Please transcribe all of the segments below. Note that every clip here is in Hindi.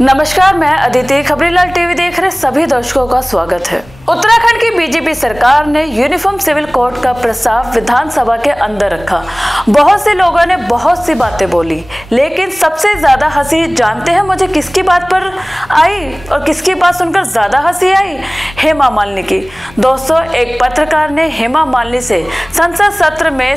नमस्कार मैं अदिति खबरीलाल टीवी देख रहे सभी दर्शकों का स्वागत है। उत्तराखंड की बीजेपी सरकार ने यूनिफॉर्म सिविल कोड का प्रस्ताव विधानसभा के अंदर रखा। बहुत से लोगों ने बहुत सी बातें बोली, लेकिन सबसे ज़्यादा हँसी, जानते हैं मुझे किसकी बात पर आई और किसकी बात सुनकर ज़्यादा हँसी आई? हेमा मालिनी की। दोस्तों, एक पत्रकार ने हेमा मालिनी से संसद सत्र में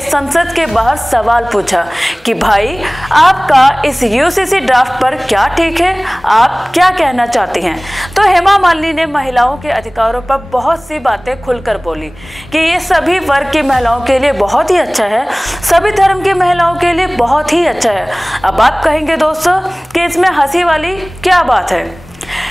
संसद के बाहर सवाल पूछा कि, भाई, आपका इस यूसीसी ड्राफ्ट पर क्या ठीक है? आप क्या कहना चाहती हैं? तो हेमा मालिनी ने महिलाओं के अधिकारों पर बहुत सी बातें खुलकर बोली कि ये सभी वर्ग की महिलाओं के लिए बहुत ही अच्छा है, सभी धर्म की महिलाओं के लिए बहुत ही अच्छा है। अब आप कहेंगे दोस्तों कि इसमें हँसी वाली क्या बात है?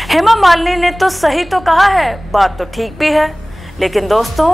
हेमा मालिनी ने तो सही तो कहा है, बात तो ठीक भी है, लेकिन दोस्तों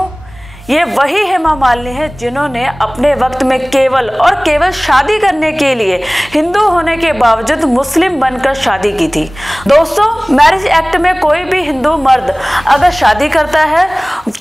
ये वही हेमा मालिनी है जिन्होंने अपने वक्त में केवल और केवल शादी करने के लिए हिंदू होने के बावजूद मुस्लिम बनकर शादी की थी। दोस्तों मैरिज एक्ट में कोई भी हिंदू मर्द अगर शादी करता है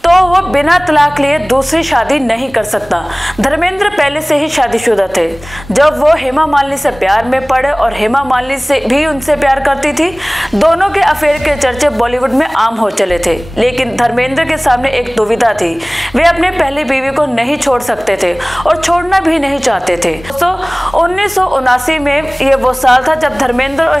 तो वो बिना तलाक लिए दूसरी शादी नहीं कर सकता। धर्मेंद्र पहले से ही शादीशुदा थे। जब वो हेमा मालिनी से प्यार में पड़े और हेमा मालिनी से भी उनसे प्यार करती थी, दोनों के अफेयर के चर्चे बॉलीवुड में आम हो चले थे। लेकिन धर्मेंद्र के सामने एक दुविधा थी। वे अपने पहली बीवी को नहीं छोड़ सकते थे और छोड़ना भी नहीं चाहते थे। तो उन्नीस में ये वो साल था जब धर्मेंद्र और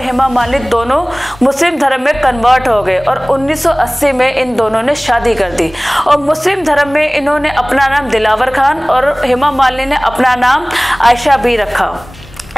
हेमा मालिनी दोनों मुस्लिम धर्म में कन्वर्ट हो गए और 1980 में इन दोनों ने शादी कर दी। और मुस्लिम धर्म में इन्होंने अपना नाम दिलावर खान और हेमा मालिनी ने अपना नाम आयशा भी रखा।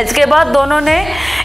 इसके बाद दोनों ने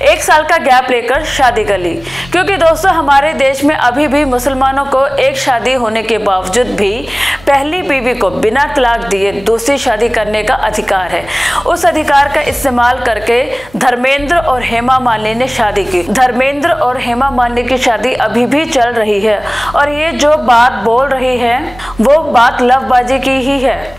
एक साल का गैप लेकर शादी कर ली। क्योंकि दोस्तों, हमारे देश में अभी भी मुसलमानों को एक शादी होने के बावजूद भी पहली बीवी को बिना तलाक दिए दूसरी शादी करने का अधिकार है। उस अधिकार का इस्तेमाल करके धर्मेंद्र और हेमा मालिनी ने शादी की। धर्मेंद्र और हेमा मालिनी की शादी अभी भी चल रही है और ये जो बात बोल रही है, वो बात लवबाजी की ही है।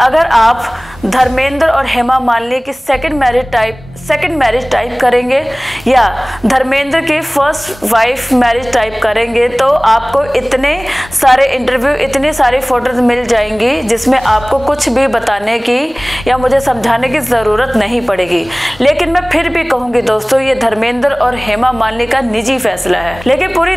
अगर आप धर्मेंद्र और हेमा मालिनी की second marriage type second marriage type करेंगे। या धर्मेंद्र की फ़र्स्ट वाइफ मैरिज टाइप करेंगे तो आपको इतने सारे इंटरव्यू इतनी सारी फ़ोटोज़ मिल जाएँगी, जिसमें आपको कुछ भी बताने की या मुझे समझाने की ज़रूरत नहीं पड़ेगी। लेकिन मैं फिर भी कहूँगी दोस्तों, ये धर्मेंद्र और हेमा मालिनी का निजी फैसला है। लेकिन पूरी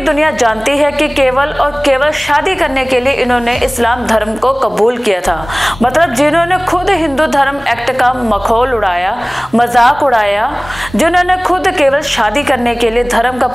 दुनिया जानती है कि केवल और केवल शादी करने के लिए इन्होंने इस्लाम धर्म को कबूल किया था। मतलब जिन्होंने खुद हिंदू धर्म एक्ट का मखौल उड़ाया, मज़ाक उड़ाया, जिन्होंने खुद केवल शादी करने के लिए धर्म का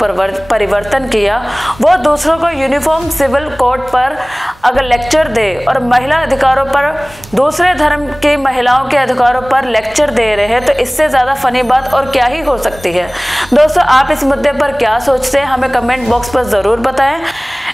परिवर्तन किया, वो दूसरों को यूनिफॉर्म सिविल कोड पर अगर लेक्चर दे और महिला अधिकारों पर, दूसरे धर्म की महिलाओं के अधिकारों पर लेक्चर दे रहे हैं तो इससे ज़्यादा फनी बात और क्या ही हो सकती है? दोस्तों, आप इस मुद्दे पर क्या सोचते हैं, हमें कमेंट बॉक्स पर ज़रूर बताएँ।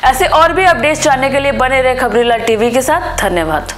ऐसे और भी अपडेट्स जानने के लिए बने रहे खबरीला टीवी के साथ। धन्यवाद।